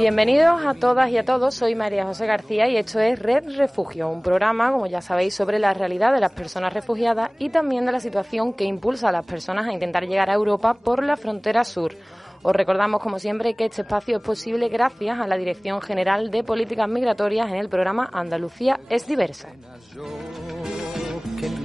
Bienvenidos a todas y a todos, soy María José García y esto es Red Refugio, un programa, como ya sabéis, sobre la realidad de las personas refugiadas y también de la situación que impulsa a las personas a intentar llegar a Europa por la frontera sur. Os recordamos, como siempre, que este espacio es posible gracias a la Dirección General de Políticas Migratorias en el programa Andalucía es diversa.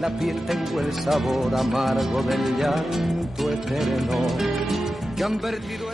la piel tengo el sabor amargo del llanto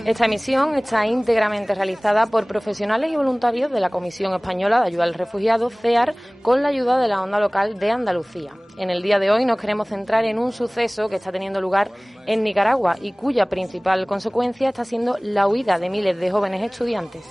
esta emisión está íntegramente realizada por profesionales y voluntarios de la Comisión Española de Ayuda al Refugiado, CEAR, con la ayuda de la onda local de Andalucía. En el día de hoy nos queremos centrar en un suceso que está teniendo lugar en Nicaragua y cuya principal consecuencia está siendo la huida de miles de jóvenes estudiantes.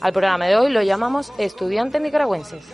Al programa de hoy lo llamamos Estudiantes Nicaragüenses.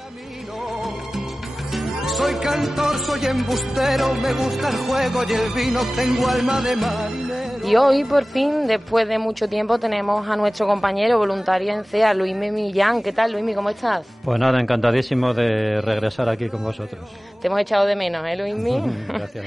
Soy cantor, soy embustero, me gusta el juego y el vino, tengo alma de marinero. Y hoy, por fin, después de mucho tiempo, tenemos a nuestro compañero voluntario en CEA, Luismi Millán. ¿Qué tal, Luismi? ¿Cómo estás? Pues nada, encantadísimo de regresar aquí con vosotros. Te hemos echado de menos, ¿eh, Luismi? Gracias.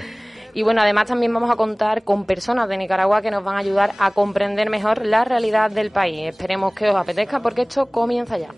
Y bueno, además también vamos a contar con personas de Nicaragua que nos van a ayudar a comprender mejor la realidad del país. Esperemos que os apetezca porque esto comienza ya.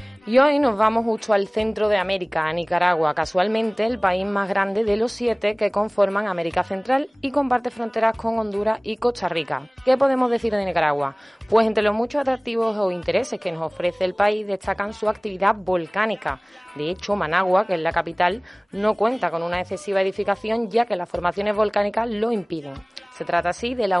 Y hoy nos vamos justo al centro de América, a Nicaragua, casualmente el país más grande de los siete que conforman América Central y comparte fronteras con Honduras y Costa Rica. ¿Qué podemos decir de Nicaragua? Pues entre los muchos atractivos o intereses que nos ofrece el país destacan su actividad volcánica. De hecho, Managua, que es la capital, no cuenta con una excesiva edificación ya que las formaciones volcánicas lo impiden. Se trata así de la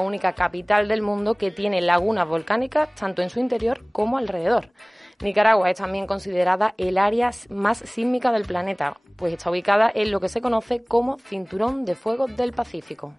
única capital del mundo que tiene lagunas volcánicas tanto en su interior como alrededor. Nicaragua es también considerada el área más sísmica del planeta, pues está ubicada en lo que se conoce como Cinturón de Fuego del Pacífico.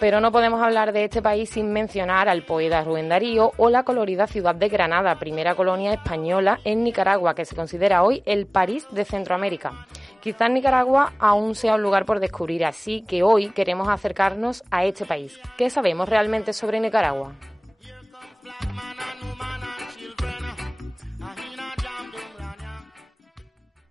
Pero no podemos hablar de este país sin mencionar al poeta Rubén Darío o la colorida ciudad de Granada, primera colonia española en Nicaragua, que se considera hoy el París de Centroamérica. Quizás Nicaragua aún sea un lugar por descubrir, así que hoy queremos acercarnos a este país. ¿Qué sabemos realmente sobre Nicaragua?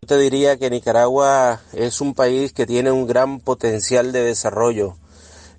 Te diría que Nicaragua es un país que tiene un gran potencial de desarrollo,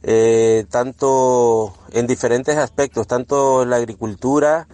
eh, tanto en diferentes aspectos, tanto la agricultura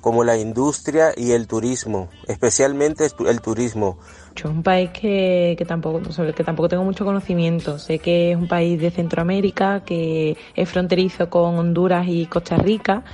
como la industria y el turismo, especialmente el turismo. Es un país que, que, tampoco, sobre el que tampoco tengo mucho conocimiento. Sé que es un país de Centroamérica, que es fronterizo con Honduras y Costa Rica,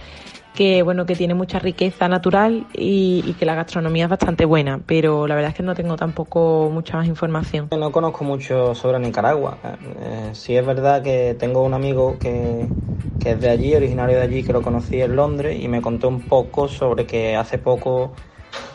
que bueno, que tiene mucha riqueza natural y, que la gastronomía es bastante buena, pero la verdad es que no tengo tampoco mucha más información. No conozco mucho sobre Nicaragua. Eh, sí es verdad que tengo un amigo que, que es de allí, originario de allí, que lo conocí en Londres y me contó un poco sobre que hace poco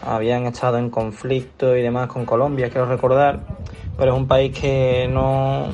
habían estado en conflicto y demás con Colombia, quiero recordar, pero es un país que no,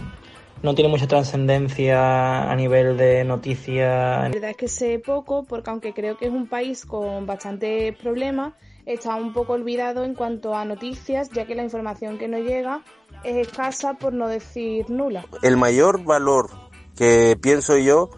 no tiene mucha trascendencia a nivel de noticias. La verdad es que sé poco, porque aunque creo que es un país con bastantes problemas, está un poco olvidado en cuanto a noticias, ya que la información que nos llega es escasa, por no decir nula. El mayor valor que pienso yo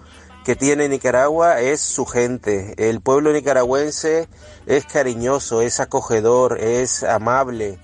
que tiene Nicaragua es su gente. El pueblo nicaragüense es cariñoso, es acogedor, es amable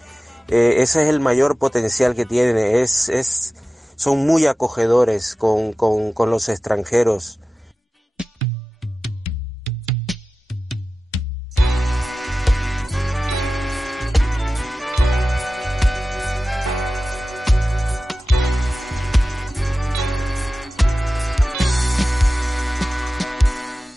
eh, ese es el mayor potencial que tienen, es, es, son muy acogedores con, con los extranjeros.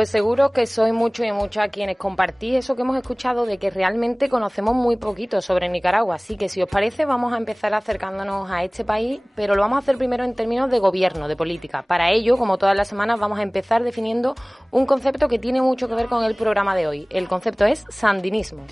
Pues seguro que soy mucho y muchas quienes compartís eso que hemos escuchado de que realmente conocemos muy poquito sobre Nicaragua. Así que si os parece vamos a empezar acercándonos a este país, pero lo vamos a hacer primero en términos de gobierno, de política. Para ello, como todas las semanas, vamos a empezar definiendo un concepto que tiene mucho que ver con el programa de hoy. El concepto es sandinismo.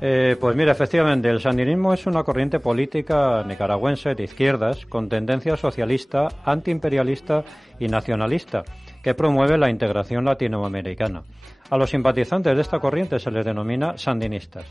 Eh, pues mira, efectivamente, el sandinismo es una corriente política nicaragüense de izquierdas con tendencia socialista, antiimperialista y nacionalista que promueve la integración latinoamericana. A los simpatizantes de esta corriente se les denomina sandinistas.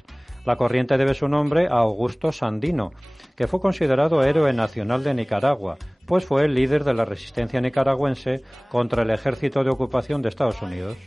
La corriente debe su nombre a Augusto Sandino, que fue considerado héroe nacional de Nicaragua, pues fue el líder de la resistencia nicaragüense contra el ejército de ocupación de Estados Unidos.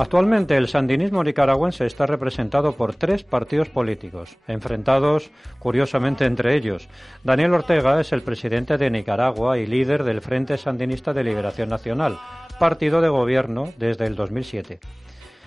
Actualmente el sandinismo nicaragüense está representado por tres partidos políticos, enfrentados curiosamente entre ellos. Daniel Ortega es el presidente de Nicaragua y líder del Frente Sandinista de Liberación Nacional, partido de gobierno desde el 2007.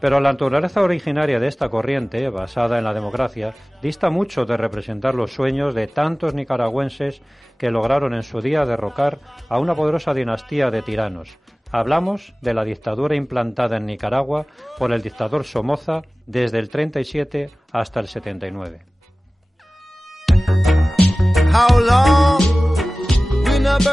Pero la naturaleza originaria de esta corriente, basada en la democracia, dista mucho de representar los sueños de tantos nicaragüenses que lograron en su día derrocar a una poderosa dinastía de tiranos, Hablamos de la dictadura implantada en Nicaragua por el dictador Somoza desde el 37 hasta el 79.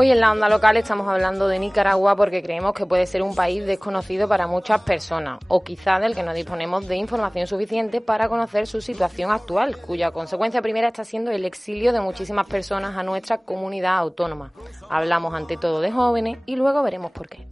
Hoy en la onda local estamos hablando de Nicaragua porque creemos que puede ser un país desconocido para muchas personas o quizá del que no disponemos de información suficiente para conocer su situación actual, cuya consecuencia primera está siendo el exilio de muchísimas personas a nuestra comunidad autónoma. Hablamos ante todo de jóvenes y luego veremos por qué.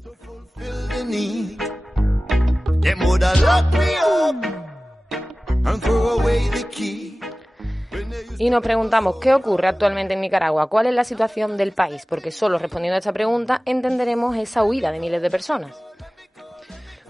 Y nos preguntamos qué ocurre actualmente en Nicaragua, cuál es la situación del país, porque solo respondiendo a esta pregunta entenderemos esa huida de miles de personas.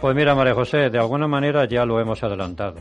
Pues mira, María José, de alguna manera ya lo hemos adelantado.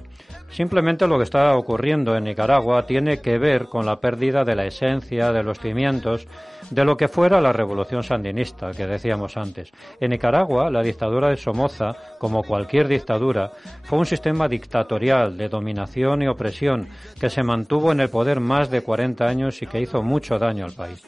Simplemente lo que está ocurriendo en Nicaragua tiene que ver con la pérdida de la esencia, de los cimientos, de lo que fuera la revolución sandinista que decíamos antes. En Nicaragua, la dictadura de Somoza, como cualquier dictadura, fue un sistema dictatorial de dominación y opresión que se mantuvo en el poder más de 40 años y que hizo mucho daño al país.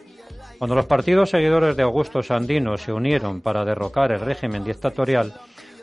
Cuando los partidos seguidores de Augusto Sandino se unieron para derrocar el régimen dictatorial,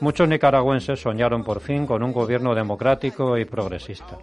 Muchos nicaragüenses soñaron por fin con un gobierno democrático y progresista.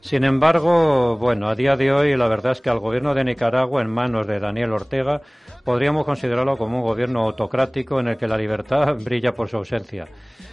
Sin embargo, bueno, a día de hoy la verdad es que al gobierno de Nicaragua en manos de Daniel Ortega podríamos considerarlo como un gobierno autocrático en el que la libertad brilla por su ausencia.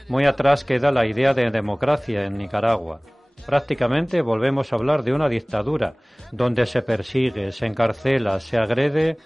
Muy atrás queda la idea de democracia en Nicaragua. Prácticamente volvemos a hablar de una dictadura donde se persigue, se encarcela, se agrede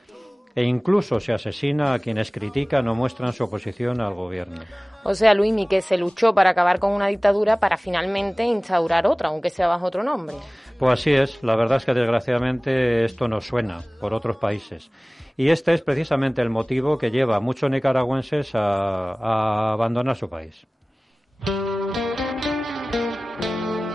e incluso se asesina a quienes critican o muestran su oposición al gobierno. O sea, Luismi, que se luchó para acabar con una dictadura para finalmente instaurar otra, aunque sea bajo otro nombre. Pues así es, la verdad es que desgraciadamente esto nos suena por otros países. Y este es precisamente el motivo que lleva a muchos nicaragüenses a, a abandonar su país.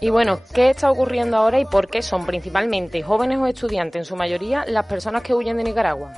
Y bueno, ¿qué está ocurriendo ahora y por qué son principalmente jóvenes o estudiantes, en su mayoría, las personas que huyen de Nicaragua?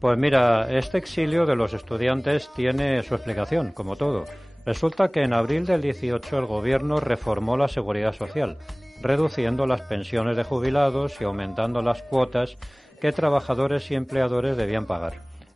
Pues mira, este exilio de los estudiantes tiene su explicación, como todo. Resulta que en abril del 18 el gobierno reformó la seguridad social, reduciendo las pensiones de jubilados y aumentando las cuotas que trabajadores y empleadores debían pagar.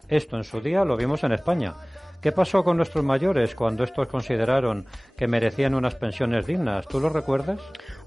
Esto en su día lo vimos en España. ¿Qué pasó con nuestros mayores cuando estos consideraron que merecían unas pensiones dignas? ¿Tú lo recuerdas?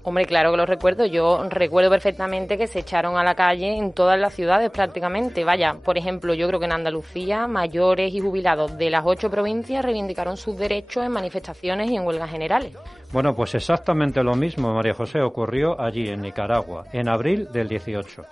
Hombre, claro que lo recuerdo. Yo recuerdo perfectamente que se echaron a la calle en todas las ciudades prácticamente. Vaya, por ejemplo, yo creo que en Andalucía mayores y jubilados de las ocho provincias reivindicaron sus derechos en manifestaciones y en huelgas generales. Bueno, pues exactamente lo mismo, María José, ocurrió allí en Nicaragua, en abril del 18.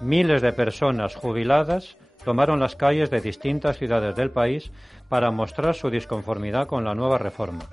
Miles de personas jubiladas tomaron las calles de distintas ciudades del país para mostrar su disconformidad con la nueva reforma.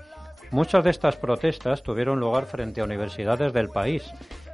Muchas de estas protestas tuvieron lugar frente a universidades del país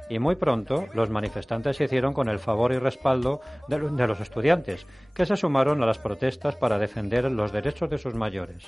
y muy pronto los manifestantes se hicieron con el favor y respaldo de, los estudiantes, que se sumaron a las protestas para defender los derechos de sus mayores.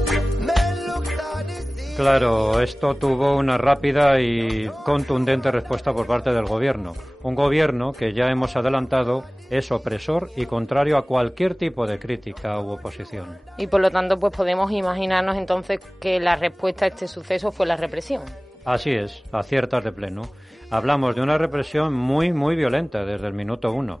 Claro, esto tuvo una rápida y contundente respuesta por parte del gobierno. Un gobierno que ya hemos adelantado es opresor y contrario a cualquier tipo de crítica u oposición. Y por lo tanto, pues podemos imaginarnos entonces que la respuesta a este suceso fue la represión. Así es, aciertas de pleno. Hablamos de una represión muy, muy violenta desde el minuto uno.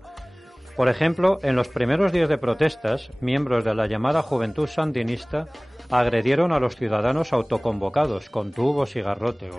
Por ejemplo, en los primeros días de protestas, miembros de la llamada Juventud Sandinista agredieron a los ciudadanos autoconvocados con tubos y garrote.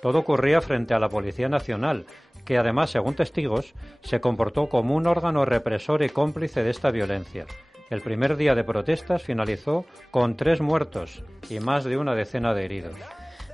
Todo ocurría frente a la Policía Nacional, que además, según testigos, se comportó como un órgano represor y cómplice de esta violencia. El primer día de protestas finalizó con tres muertos y más de una decena de heridos.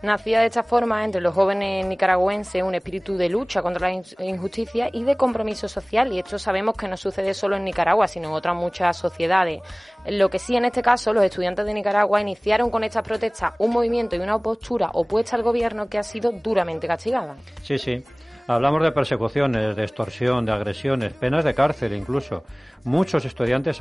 Nacía de esta forma entre los jóvenes nicaragüenses un espíritu de lucha contra la injusticia y de compromiso social, y esto sabemos que no sucede solo en Nicaragua, sino en otras muchas sociedades. Lo que sí, en este caso, los estudiantes de Nicaragua iniciaron con estas protestas un movimiento y una postura opuesta al gobierno que ha sido duramente castigada. Sí, sí. Hablamos de persecuciones, de extorsión, de agresiones, penas de cárcel incluso. Muchos estudiantes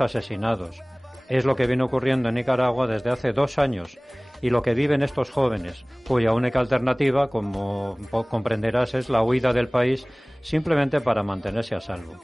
asesinados. Es lo que viene ocurriendo en Nicaragua desde hace dos años y lo que viven estos jóvenes, cuya única alternativa, como comprenderás, es la huida del país simplemente para mantenerse a salvo.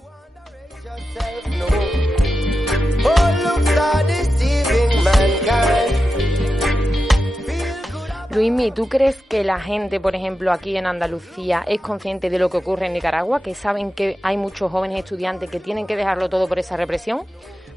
Luismi, ¿tú crees que la gente, por ejemplo, aquí en Andalucía es consciente de lo que ocurre en Nicaragua? ¿Que saben que hay muchos jóvenes estudiantes que tienen que dejarlo todo por esa represión?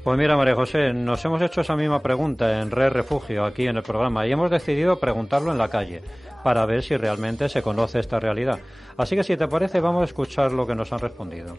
Pues mira, María José, nos hemos hecho esa misma pregunta en Red Refugio, aquí en el programa, y hemos decidido preguntarlo en la calle, para ver si realmente se conoce esta realidad. Así que si te parece, vamos a escuchar lo que nos han respondido.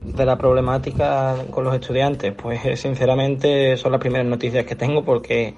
De la problemática con los estudiantes, pues sinceramente son las primeras noticias que tengo porque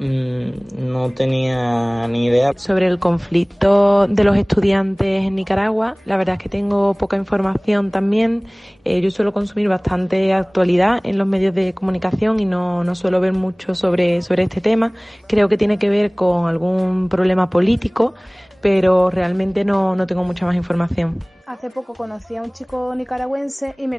no tenía ni idea. Sobre el conflicto de los estudiantes en Nicaragua, la verdad es que tengo poca información también. Eh, yo suelo consumir bastante actualidad en los medios de comunicación y no, no suelo ver mucho sobre, sobre este tema. Creo que tiene que ver con algún problema político, pero realmente no, no tengo mucha más información. Hace poco conocí a un chico nicaragüense y me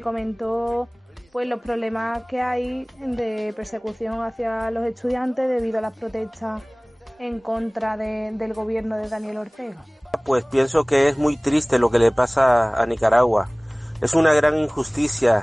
comentó pues los problemas que hay de persecución hacia los estudiantes debido a las protestas en contra del gobierno de Daniel Ortega. Pues pienso que es muy triste lo que le pasa a Nicaragua. Es una gran injusticia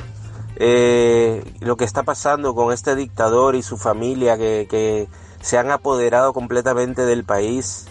eh, lo que está pasando con este dictador y su familia que, que se han apoderado completamente del país.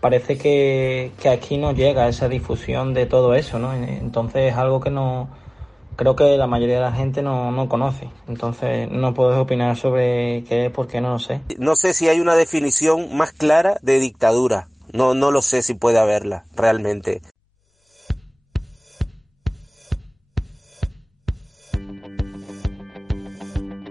Parece que, que aquí no llega esa difusión de todo eso, ¿no? Entonces es algo que no, creo que la mayoría de la gente no, no conoce. Entonces no puedo opinar sobre qué es porque no lo sé. No sé si hay una definición más clara de dictadura. No, no lo sé si puede haberla realmente.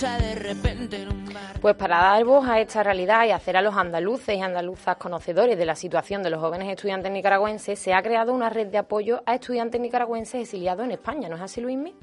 Sonrisa de repente pues para dar voz a esta realidad y hacer a los andaluces y andaluzas conocedores de la situación de los jóvenes estudiantes nicaragüenses, se ha creado una red de apoyo a estudiantes nicaragüenses exiliados en España, ¿no es así, Luismi?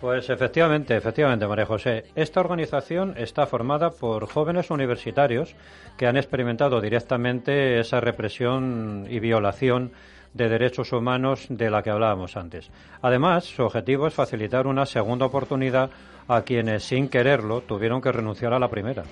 Pues efectivamente, efectivamente, María José. Esta organización está formada por jóvenes universitarios que han experimentado directamente esa represión y violación de derechos humanos de la que hablábamos antes. Además, su objetivo es facilitar una segunda oportunidad a quienes, sin quererlo, tuvieron que renunciar a la primera.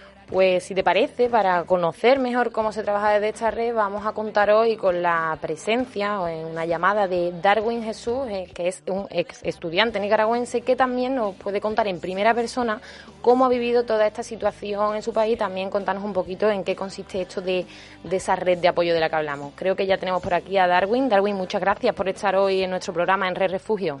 Pues si te parece, para conocer mejor cómo se trabaja desde esta red, vamos a contar hoy con la presencia o en una llamada de Darwin Jesús, eh, que es un ex estudiante nicaragüense que también nos puede contar en primera persona cómo ha vivido toda esta situación en su país y también contarnos un poquito en qué consiste esto de, de esa red de apoyo de la que hablamos. Creo que ya tenemos por aquí a Darwin. Darwin, muchas gracias por estar hoy en nuestro programa en Red Refugio.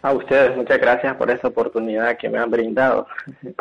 A ustedes, muchas gracias por esa oportunidad que me han brindado.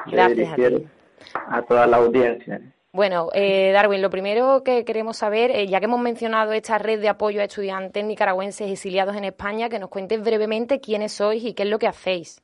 Gracias a ti a toda la audiencia. Bueno, eh, Darwin, lo primero que queremos saber, eh, ya que hemos mencionado esta red de apoyo a estudiantes nicaragüenses exiliados en España, que nos cuentes brevemente quiénes sois y qué es lo que hacéis.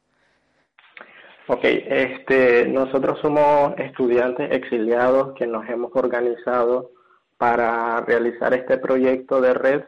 Ok, este, nosotros somos estudiantes exiliados que nos hemos organizado para realizar este proyecto de red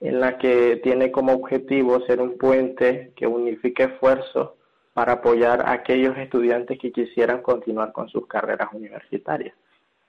en la que tiene como objetivo ser un puente que unifique esfuerzos para apoyar a aquellos estudiantes que quisieran continuar con sus carreras universitarias.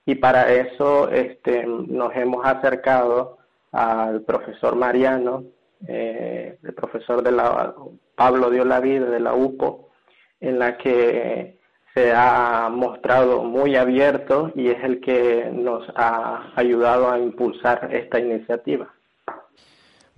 Y para eso este, nos hemos acercado al profesor Mariano, eh, el profesor de la Pablo de Olavide de la UPO, en la que se ha mostrado muy abierto y es el que nos ha ayudado a impulsar esta iniciativa.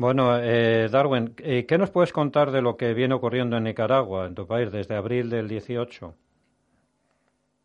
Bueno, eh, Darwin, eh, ¿qué nos puedes contar de lo que viene ocurriendo en Nicaragua, en tu país, desde abril del 18?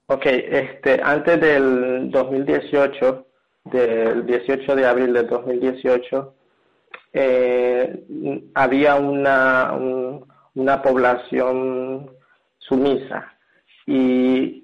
Ok, este, antes del 2018, del 18 de abril del 2018, eh, había una, una población sumisa y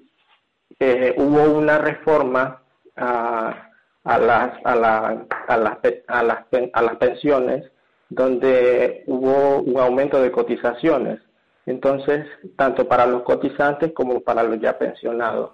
eh, hubo una reforma a a las, a, la, a, las, a, las, a las pensiones donde hubo un aumento de cotizaciones. Entonces, tanto para los cotizantes como para los ya pensionados.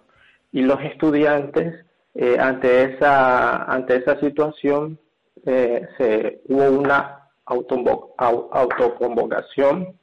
Y los estudiantes, eh, ante, esa, ante esa situación, eh, se, hubo una autoconvocación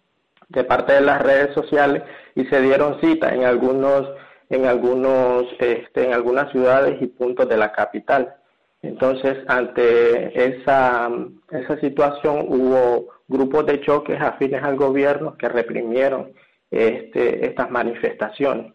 de parte de las redes sociales y se dieron cita en algunos en algunos este, en algunas ciudades y puntos de la capital. Entonces, ante esa, esa situación hubo grupos de choques afines al gobierno que reprimieron este, estas manifestaciones.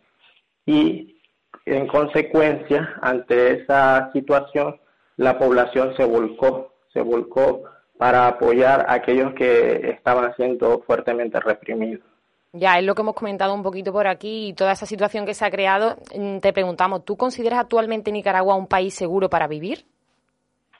Y en consecuencia, ante esa situación, la población se volcó, se volcó para apoyar a aquellos que estaban siendo fuertemente reprimidos. Ya, es lo que hemos comentado un poquito por aquí y toda esa situación que se ha creado. Mm, te preguntamos, ¿tú consideras actualmente Nicaragua un país seguro para vivir?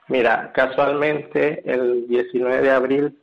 Mira, casualmente el 19 de abril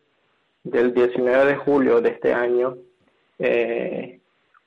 del 19 de julio de este año, eh,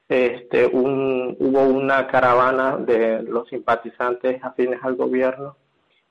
este, hubo una caravana de los simpatizantes afines al gobierno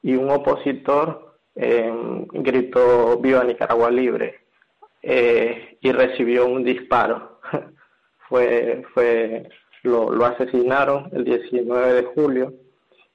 y un opositor eh, gritó Viva Nicaragua Libre eh, y recibió un disparo fue, fue, lo, asesinaron el 19 de julio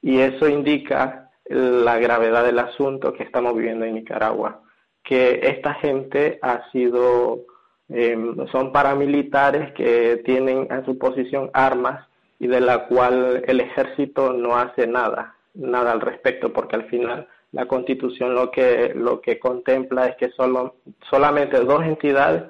y eso indica la gravedad del asunto que estamos viviendo en Nicaragua, que esta gente ha sido, em, son paramilitares que tienen a su posición armas y de la cual el ejército no hace nada, nada al respecto, porque al final la constitución lo que, lo que contempla es que solo, solamente dos entidades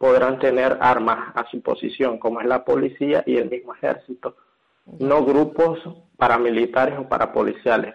podrán tener armas a su posición, como es la policía y el mismo ejército, no grupos paramilitares o parapoliciales.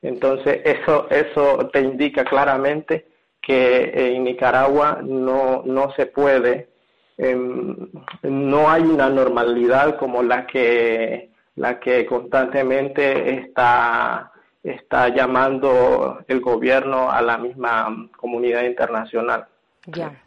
Entonces, eso, eso te indica claramente que en Nicaragua no, no se puede, em, no hay una normalidad como la que, la que constantemente está, está llamando el gobierno a la misma comunidad internacional. Ya.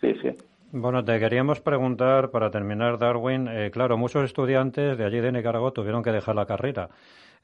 Sí, sí. Bueno, te queríamos preguntar, para terminar, Darwin, eh, claro, muchos estudiantes de allí de Nicaragua tuvieron que dejar la carrera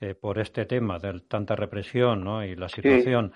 eh, por este tema de tanta represión ¿no? y la situación.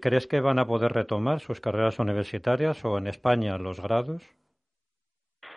¿Crees que van a poder retomar sus carreras universitarias o en España los grados?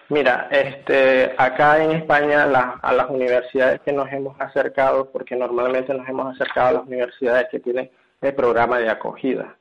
Mira, este, acá en España a las universidades que nos hemos acercado, porque normalmente nos hemos acercado a las universidades que tienen el programa de acogida.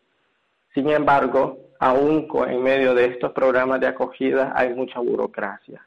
Sin embargo, aún en medio de estos programas de acogida hay mucha burocracia.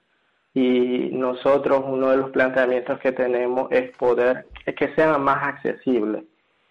Y nosotros uno de los planteamientos que tenemos es poder que sean más accesibles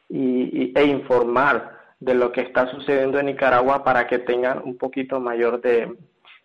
y, e informar de lo que está sucediendo en Nicaragua para que tengan un poquito mayor de,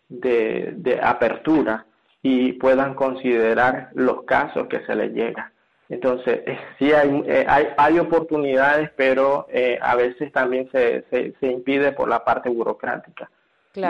de, apertura y puedan considerar los casos que se les llega. Entonces, eh, sí hay, eh, hay, hay, oportunidades, pero eh, a veces también se, se, se, impide por la parte burocrática.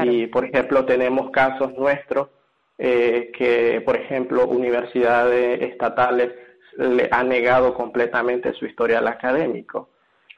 Y, por ejemplo, tenemos casos nuestros que, por ejemplo, universidades estatales le han negado completamente su historial académico.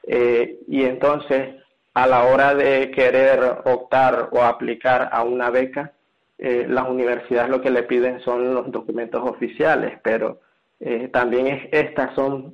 y entonces, a la hora de querer optar o aplicar a una beca, las universidades lo que le piden son los documentos oficiales, pero eh, también es, estas son,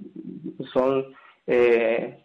son, eh,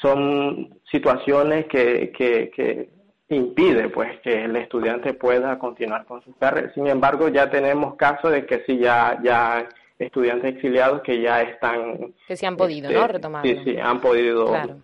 son situaciones que, que, que impide pues que el estudiante pueda continuar con su carrera. Sin embargo, ya tenemos casos de que sí ya ya estudiantes exiliados que ya están que sí han podido, ¿no? Este, retomar. Sí, sí, han podido. Claro.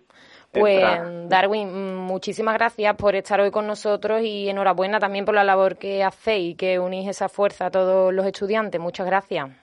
Pues Darwin, muchísimas gracias por estar hoy con nosotros y enhorabuena también por la labor que hacéis y que unís esa fuerza a todos los estudiantes. Muchas gracias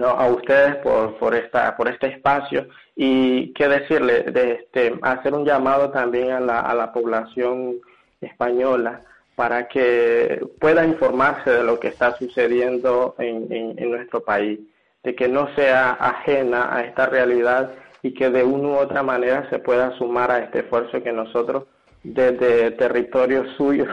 a ustedes por, por, esta, por este espacio y qué decirle, de este, hacer un llamado también a la, a la población española para que pueda informarse de lo que está sucediendo en, en, nuestro país, de que no sea ajena a esta realidad y que de una u otra manera se pueda sumar a este esfuerzo que nosotros desde territorio suyo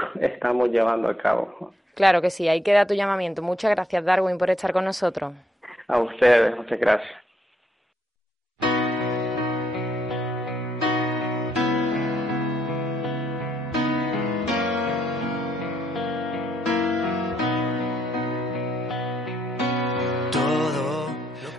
estamos llevando a cabo. Claro que sí, ahí queda tu llamamiento. Muchas gracias, Darwin, por estar con nosotros. A ustedes, muchas gracias.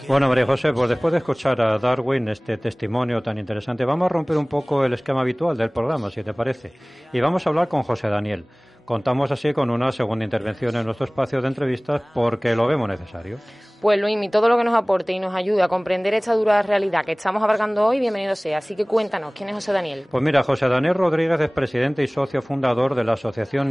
Bueno, María José, pues después de escuchar a Darwin este testimonio tan interesante, vamos a romper un poco el esquema habitual del programa, si te parece. Y vamos a hablar con José Daniel. Contamos así con una segunda intervención en nuestro espacio de entrevistas porque lo vemos necesario. Pues Luis, todo lo que nos aporte y nos ayude a comprender esta dura realidad que estamos abarcando hoy, bienvenido sea. Así que cuéntanos, ¿quién es José Daniel? Pues mira, José Daniel Rodríguez es presidente y socio fundador de la Asociación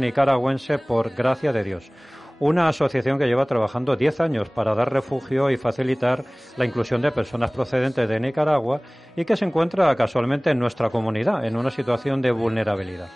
Nicaragüense por Gracia de Dios una asociación que lleva trabajando 10 años para dar refugio y facilitar la inclusión de personas procedentes de Nicaragua y que se encuentra casualmente en nuestra comunidad en una situación de vulnerabilidad.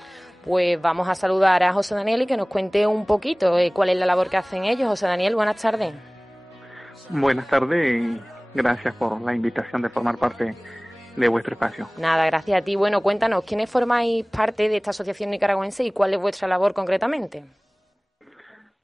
Pues vamos a saludar a José Daniel y que nos cuente un poquito eh, cuál es la labor que hacen ellos. José Daniel, buenas tardes. Buenas tardes y gracias por la invitación de formar parte de vuestro espacio. Nada, gracias a ti. Bueno, cuéntanos, ¿quiénes formáis parte de esta asociación nicaragüense y cuál es vuestra labor concretamente?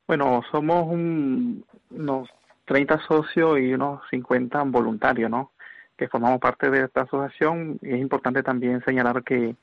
Bueno, somos unos 30 socios y unos 50 voluntarios, ¿no? Que formamos parte de esta asociación. Y es importante también señalar que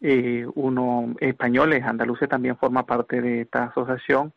eh, uno españoles, andaluces también forma parte de esta asociación,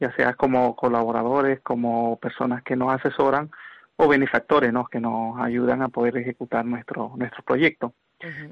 ya sea como colaboradores, como personas que nos asesoran o benefactores, ¿no? Que nos ayudan a poder ejecutar nuestro nuestro proyecto.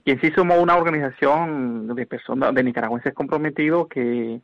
Y en sí somos una organización de personas, de nicaragüenses comprometidos que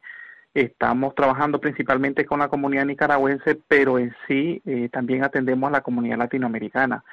Estamos trabajando principalmente con la comunidad nicaragüense, pero en sí eh, también atendemos a la comunidad latinoamericana,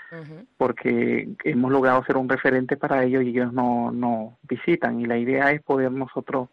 porque hemos logrado ser un referente para ellos y ellos nos no visitan. Y la idea es poder nosotros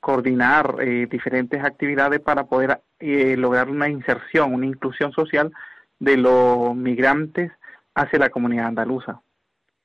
coordinar eh, diferentes actividades para poder eh, lograr una inserción, una inclusión social de los migrantes hacia la comunidad andaluza.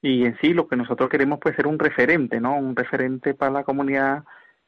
Y en sí lo que nosotros queremos pues ser un referente, ¿no? Un referente para la comunidad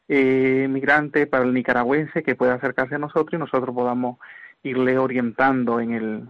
eh, migrante, para el nicaragüense que pueda acercarse a nosotros y nosotros podamos irle orientando en el,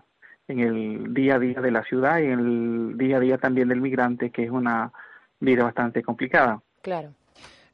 en el día a día de la ciudad y en el día a día también del migrante, que es una vida bastante complicada. Claro.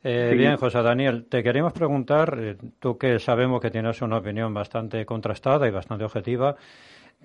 Eh, Bien, José Daniel, te queríamos preguntar, eh, tú que sabemos que tienes una opinión bastante contrastada y bastante objetiva,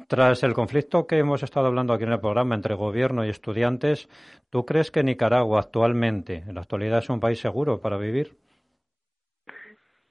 tras el conflicto que hemos estado hablando aquí en el programa entre gobierno y estudiantes, ¿tú crees que Nicaragua actualmente, en la actualidad, es un país seguro para vivir?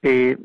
Eh,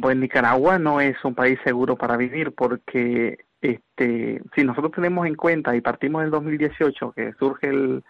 pues Nicaragua no es un país seguro para vivir porque este, si nosotros tenemos en cuenta y partimos del 2018 que surge el,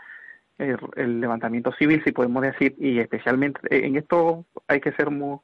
el, levantamiento civil, si podemos decir, y especialmente eh, en esto hay que ser muy,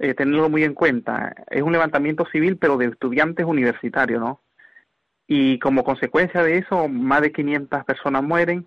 eh, tenerlo muy en cuenta, es un levantamiento civil pero de estudiantes universitarios, ¿no? Y como consecuencia de eso, más de 500 personas mueren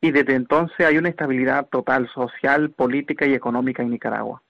y desde entonces hay una estabilidad total social, política y económica en Nicaragua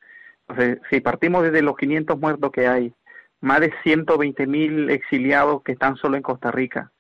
si partimos desde los 500 muertos que hay, más de 120 mil exiliados que están solo en Costa Rica,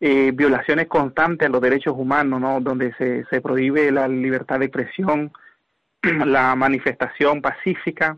eh, violaciones constantes a los derechos humanos, ¿no? donde se, se prohíbe la libertad de expresión, la manifestación pacífica,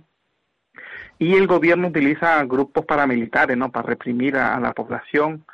y el gobierno utiliza grupos paramilitares, ¿no? Para reprimir a, la población,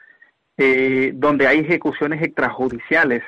eh, donde hay ejecuciones extrajudiciales,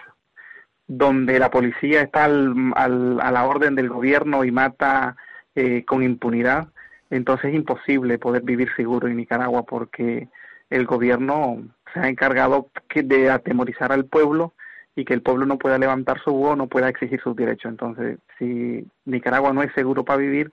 donde la policía está al, a la orden del gobierno y mata eh, con impunidad, entonces es imposible poder vivir seguro en Nicaragua porque el gobierno se ha encargado de atemorizar al pueblo y que el pueblo no pueda levantar su voz, no pueda exigir sus derechos. Entonces, si Nicaragua no es seguro para vivir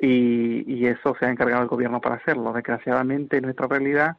y, y eso se ha encargado el gobierno para hacerlo, desgraciadamente nuestra realidad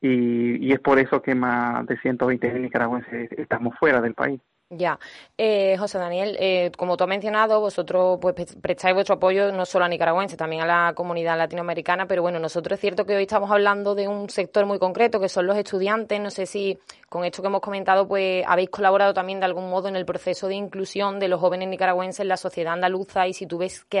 y, y es por eso que más de 120 nicaragüenses estamos fuera del país. Ya, eh, José Daniel, eh, como tú has mencionado, vosotros pues prestáis vuestro apoyo no solo a nicaragüenses, también a la comunidad latinoamericana, pero bueno, nosotros es cierto que hoy estamos hablando de un sector muy concreto, que son los estudiantes. No sé si con esto que hemos comentado, pues habéis colaborado también de algún modo en el proceso de inclusión de los jóvenes nicaragüenses en la sociedad andaluza y si tú ves que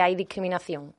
hay discriminación.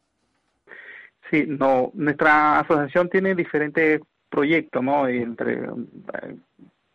Sí, no, nuestra asociación tiene diferentes proyectos, ¿no? Entre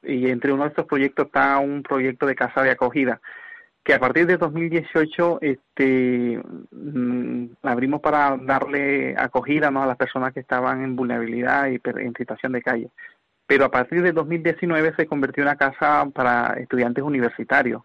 y entre uno de estos proyectos está un proyecto de casa de acogida que a partir de 2018 este, mm, abrimos para darle acogida ¿no? a las personas que estaban en vulnerabilidad y en situación de calle. Pero a partir de 2019 se convirtió en una casa para estudiantes universitarios.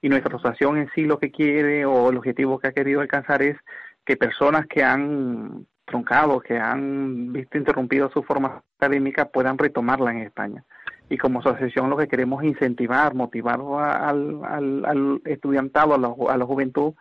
Y nuestra asociación en sí lo que quiere o el objetivo que ha querido alcanzar es que personas que han truncado, que han visto interrumpido su formación académica puedan retomarla en España y como asociación lo que queremos es incentivar, motivar al, estudiantado, a la, a la juventud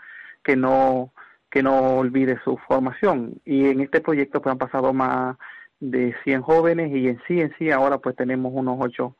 que no que no olvide su formación. Y en este proyecto pues han pasado más de 100 jóvenes y en sí, en sí ahora pues tenemos unos 8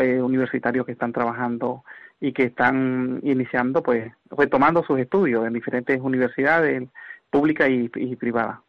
eh, universitarios que están trabajando y que están iniciando pues retomando sus estudios en diferentes universidades públicas y privadas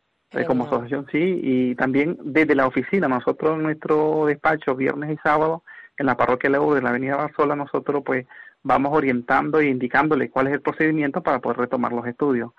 como asociación, sí, y también desde la oficina, nosotros en nuestro despacho, viernes y sábado, en la parroquia Leo de la Avenida Barzola, nosotros pues vamos orientando e indicándole cuál es el procedimiento para poder retomar los estudios.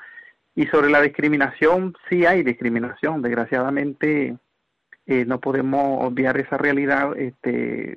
Y sobre la discriminación, sí hay discriminación, desgraciadamente eh, no podemos obviar esa realidad este,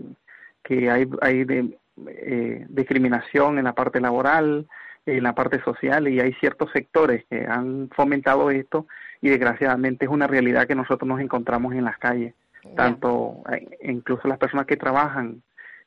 que hay, hay de, eh, discriminación en la parte laboral, en la parte social y hay ciertos sectores que han fomentado esto y desgraciadamente es una realidad que nosotros nos encontramos en las calles. Tanto, eh, incluso las personas que trabajan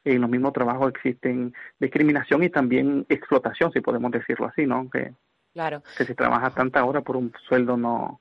en los mismos trabajos existen discriminación y también explotación, si podemos decirlo así, ¿no? Que, claro. que si trabajas tanta hora por un sueldo no...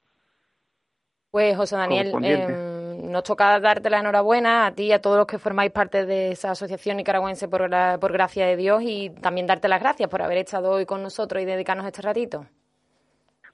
Pues José Daniel, em, nos toca darte la enhorabuena a ti y a todos los que formáis parte de esa asociación nicaragüense por, por gracia de Dios y también darte las gracias por haber estado hoy con nosotros y dedicarnos este ratito.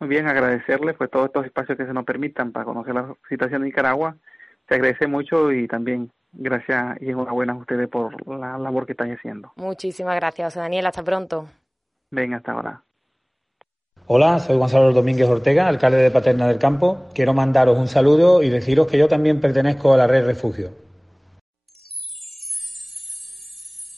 Muy bien, agradecerles pues todos estos espacios que se nos permitan para conocer la situación de Nicaragua. Se agradece mucho y también gracias y enhorabuena a ustedes por la labor que están haciendo. Muchísimas gracias, José Daniel. Hasta pronto. Venga, hasta ahora. Hola, soy Gonzalo Domínguez Ortega, alcalde de Paterna del Campo. Quiero mandaros un saludo y deciros que yo también pertenezco a la red Refugio.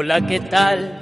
Hola, ¿qué tal?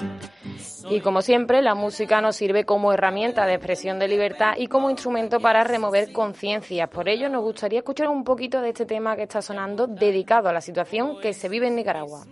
Y como siempre, la música nos sirve como herramienta de expresión de libertad y como instrumento para remover conciencias. Por ello, nos gustaría escuchar un poquito de este tema que está sonando, dedicado a la situación que se vive en Nicaragua.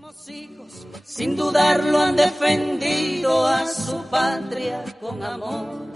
Sin dudarlo han defendido a su patria con amor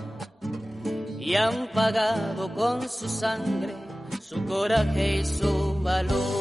y han pagado con su sangre su coraje y su valor.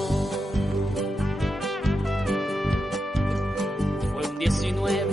19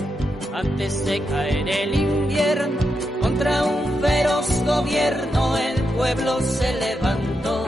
antes de caer el invierno contra un feroz gobierno el pueblo se levantó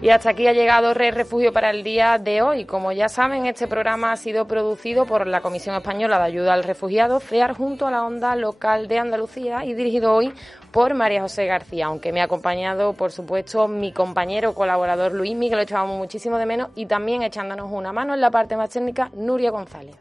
y hasta aquí ha llegado Red Refugio para el día de hoy. Como ya saben, este programa ha sido producido por la Comisión Española de Ayuda al Refugiado, CEAR, junto a la Onda Local de Andalucía y dirigido hoy por María José García, aunque me ha acompañado, por supuesto, mi compañero colaborador Luis Miguel, lo echábamos muchísimo de menos, y también echándonos una mano en la parte más técnica, Nuria González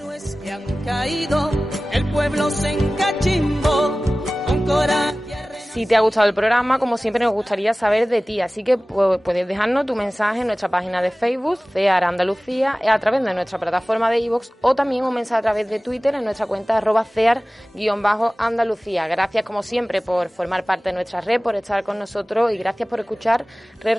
héroes que han caído, el pueblo se encachimbó con coraje. Si te ha gustado el programa, como siempre nos gustaría saber de ti, así que puedes dejarnos tu mensaje en nuestra página de Facebook, CEAR Andalucía, a través de nuestra plataforma de iVoox o también un mensaje a través de Twitter en nuestra cuenta arroba CEAR-Andalucía. Gracias como siempre por formar parte de nuestra red, por estar con nosotros y gracias por escuchar Red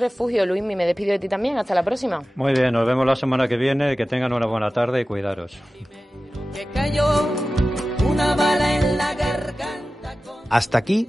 Refugio. Luis, me despido de ti también. Hasta la próxima. Muy bien, nos vemos la semana que viene. Que tengan una buena tarde y cuidaros. Hasta aquí,